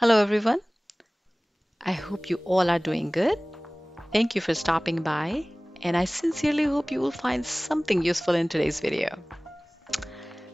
Hello everyone. I hope you all are doing good. Thank you for stopping by and I sincerely hope you will find something useful in today's video.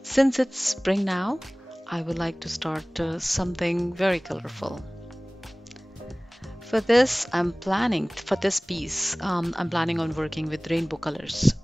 Since it's spring now, I would like to start uh, something very colorful. For this, I'm planning, for this piece, um, I'm planning on working with rainbow colors.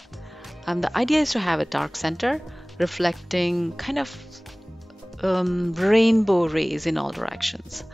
Um, the idea is to have a dark center reflecting kind of um, rainbow rays in all directions.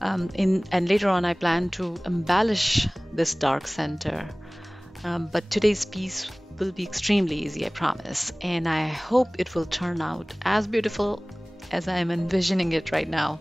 Um, in, and later on, I plan to embellish this dark center. Um, but today's piece will be extremely easy, I promise. And I hope it will turn out as beautiful as I am envisioning it right now.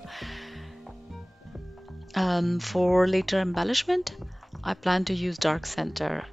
Um, for later embellishment, I plan to use dark center.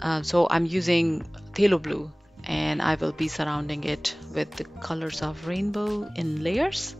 Uh, so I'm using Phthalo blue and I will be surrounding it with the colors of rainbow in layers.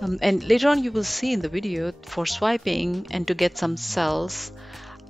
Um, and later on you will see in the video for swiping and to get some cells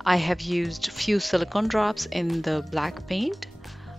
I have used few silicone drops in the black paint.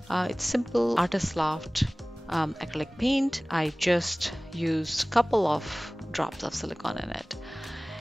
Uh, it's simple Artist Loft um, acrylic paint. I just used a couple of drops of silicone in it.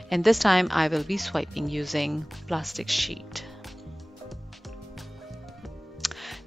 And this time I will be swiping using plastic sheet.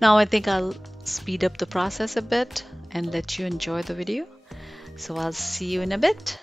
Now I think I'll speed up the process a bit and let you enjoy the video. So I'll see you in a bit.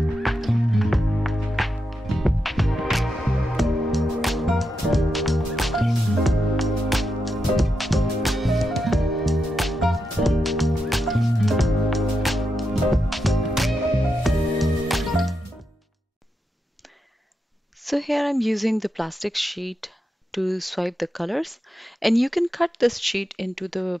So here I'm using the plastic sheet to swipe the colors and you can cut this sheet into the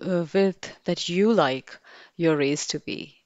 uh, width that you like your rays to be.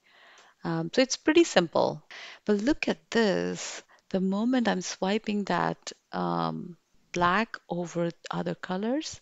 Um, so it's pretty simple. But look at this. The moment I'm swiping that um, black over other colors,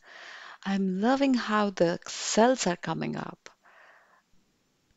I'm loving how the cells are coming up.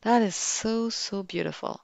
That is so, so beautiful.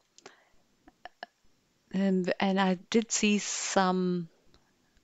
And, and I did see some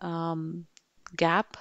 um, gap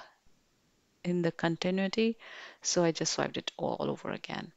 in the continuity, so I just swiped it all over again.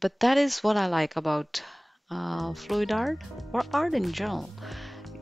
But that is what I like about uh, fluid art or art in general.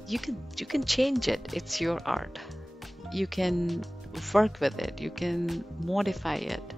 You can you can change it. It's your art. You can work with it. You can modify it.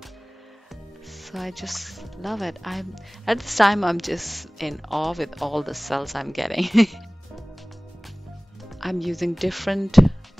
So I just love it. I'm at this time I'm just in awe with all the cells I'm getting. I'm using different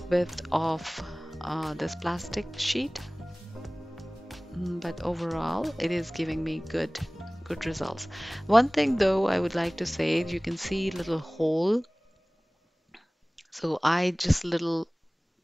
width of uh, this plastic sheet mm, but overall it is giving me good good results one thing though I would like to say you can see little hole so I just little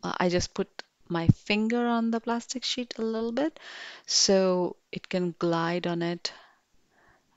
uh, I just put my finger on the plastic sheet a little bit so it can glide on it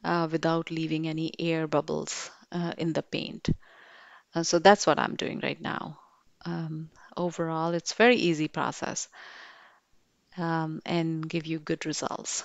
uh, without leaving any air bubbles uh, in the paint uh, so that's what I'm doing right now. Um, overall, it's very easy process um, and give you good results.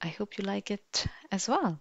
I hope you like it as well.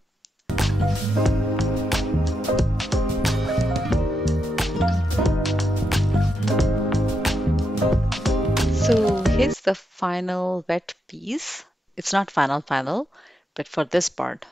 Here's the final wet piece. It's not final final, but for this part.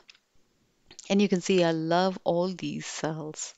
And you can see I love all these cells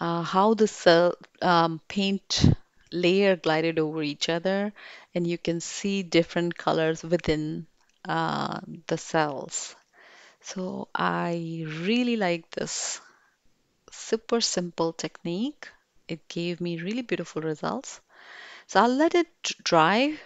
uh, how the cell um, paint layer glided over each other and you can see different colors within uh, the cells. So I really like this super simple technique. It gave me really beautiful results. So I'll let it dry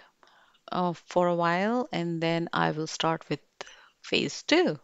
uh, for a while and then I will start with phase two.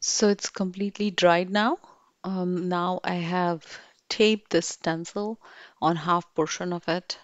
So it's completely dried now. Um, now I have taped the stencil on half portion of it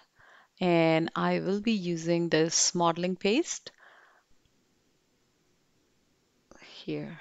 and I will be using this modeling paste here.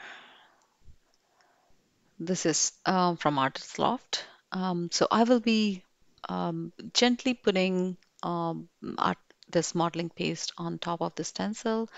This is um, from Artist Loft. Um, so I will be um, gently putting um, art, this modeling paste on top of the stencil.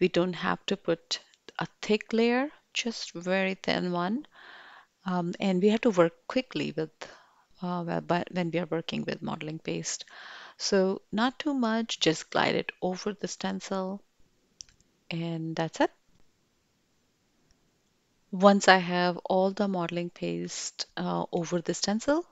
We don't have to put a thick layer, just very thin one. Um, and we have to work quickly with uh, but when we are working with modeling paste. So not too much, just glide it over the stencil and that's it. Once I have all the modeling paste uh, over the stencil,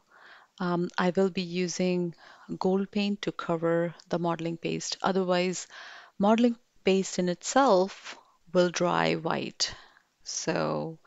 um, I will be using gold paint to cover the modeling paste. Otherwise, modeling paste in itself will dry white. So,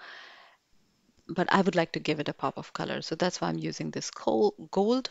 but I would like to give it a pop of color. So that's why I'm using this gold.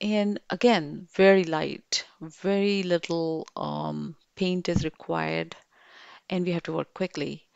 And again, very light, very little um, paint is required, and we have to work quickly.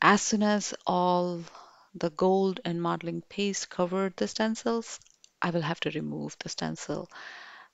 As soon as all the gold and modeling paste covered the stencils, I will have to remove the stencil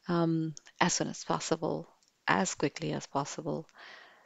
um, as soon as possible, as quickly as possible.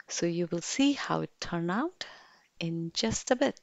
So you will see how it turned out in just a bit.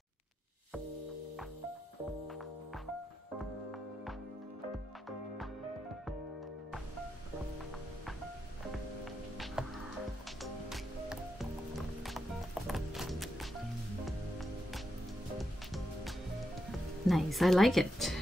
Nice, I like it.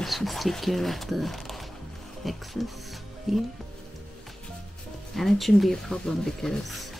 Let's just take care of the excess here. And it shouldn't be a problem because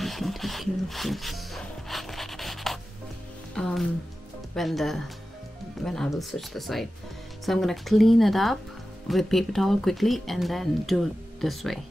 we can take care of this um, when the when I will switch the side. So I'm gonna clean it up with paper towel quickly and then do this way.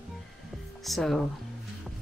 So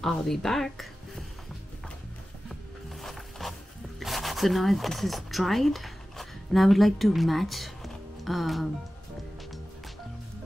I'll be back. So now this is dried and I would like to match uh,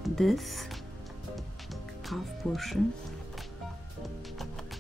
this half portion.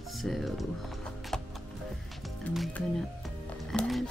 So I'm gonna add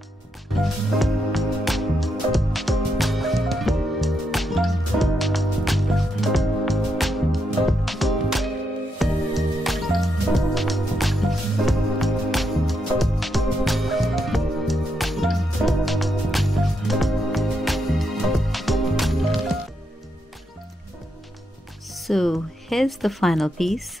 here's the final piece.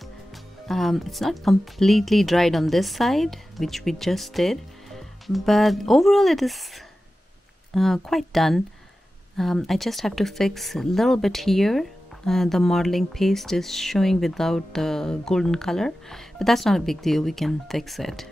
Um, it's not completely dried on this side which we just did but overall it is uh, quite done. Um, I just have to fix a little bit here. Uh, the modeling paste is showing without the golden color but that's not a big deal. We can fix it.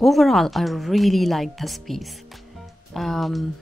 Overall I really like this piece. Um,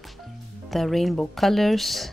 the rainbow colors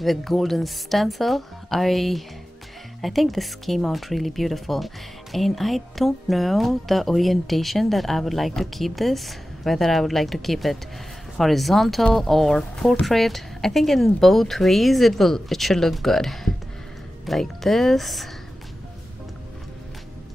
with golden stencil. I I think this came out really beautiful. And I don't know the orientation that I would like to keep this whether I would like to keep it horizontal or portrait. I think in both ways it will it should look good. Like this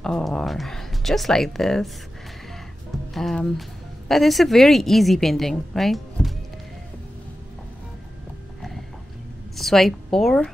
or just like this. Um, but it's a very easy painting right? Swipe pour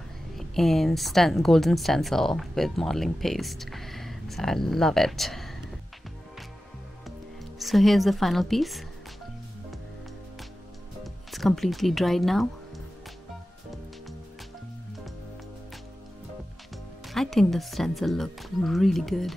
in sten golden stencil with modeling paste. So I love it. So here's the final piece. It's completely dried now. I think the stencil look really good.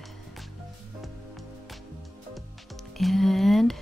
And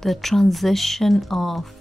the transition of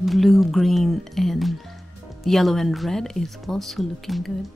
blue green and yellow and red is also looking good.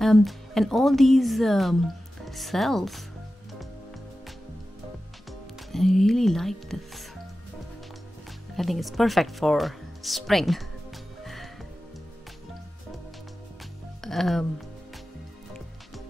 Um, and all these um, cells I really like this. I think it's perfect for spring. Um,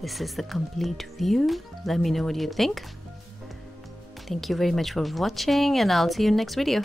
this is the complete view. Let me know what you think. Thank you very much for watching and I'll see you next video.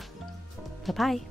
Bye bye.